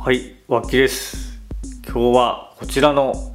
はいわきです。今日はこちらの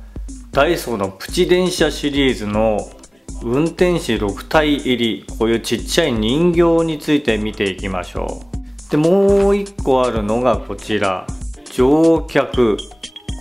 ダイソーのプチ電車シリーズの運転士6体入りこういうちっちゃい人形について見ていきましょう。でもう一個あるのがこちら。乗客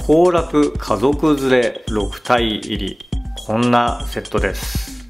行楽家族連れ6体入り。こんなセットです。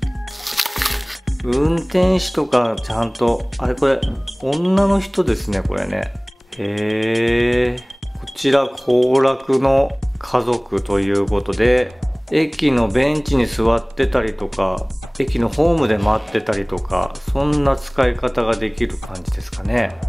運転士とかちゃんとあれこれ女の人ですねこれね。へえちら行楽の家族ということで駅のベンチに座ってたりとか駅のホームで待ってたりとかそんな使い方ができる感じですかね。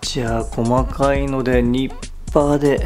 じゃあ細かいのでニッパーで。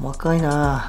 細かいな。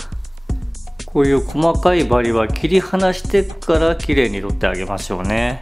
こういう細かい針は切り離してから綺麗に取ってあげましょうね。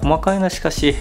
細かいなしかし。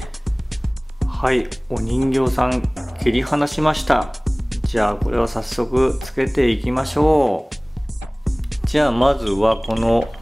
はいお人形さん切り離しましたじゃあこれを早速つけていきましょう。じゃあまずはこの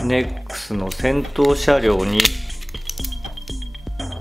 ネックスの先頭車両に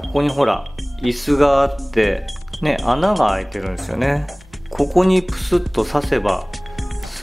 ここにほら椅子があってね穴が開いてるんですよね。ここにプスッと刺せば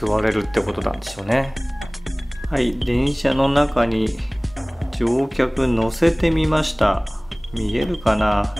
座れるってことなんでしょうね。はい電車の中に乗客乗せてみました。見えるかな？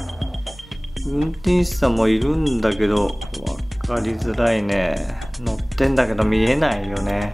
運転手さんもいるんだけど分かりづらいね乗ってんだけど見えないよね。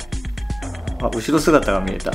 あ後ろ姿が見えた。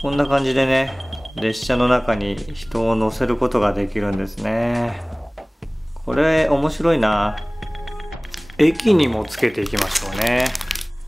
こんな感じでね列車の中に人を乗せることができるんですね。これ面白いな。駅にもつけていきましょうね。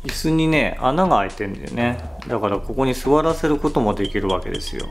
椅子にね穴が開いてんだよね。だからここに座らせることもできるわけですよ。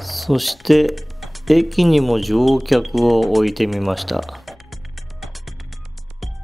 そして駅にも乗客を置いてみました。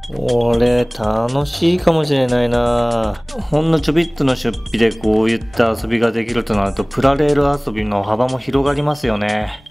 これ楽しいかもしれないな。ほんのちょびっとの出費でこういった遊びができるとなるとプラレール遊びの幅も広がりますよね。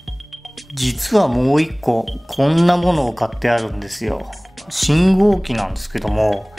実はもう一個こんなものを買ってあるんですよ。信号機なんですけども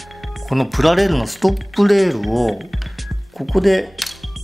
このプラレールのストップレールをここで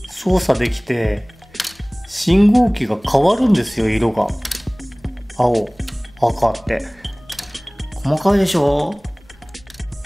操作できて信号機が変わるんですよ色が。青赤って。細かいでしょ？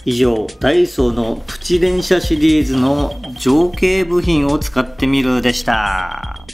以上ダイソーのプチ電車シリーズの情景部品を使ってみるでした。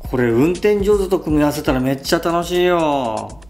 これ運転上手と組み合わせたらめっちゃ楽しいよ。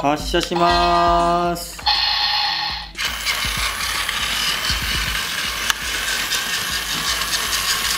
発車します。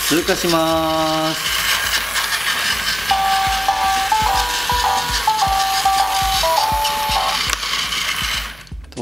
通過します。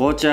到着。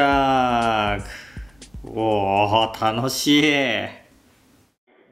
おお楽しい。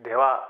では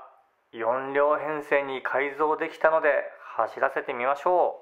4両編成に改造できたので走らせてみましょう。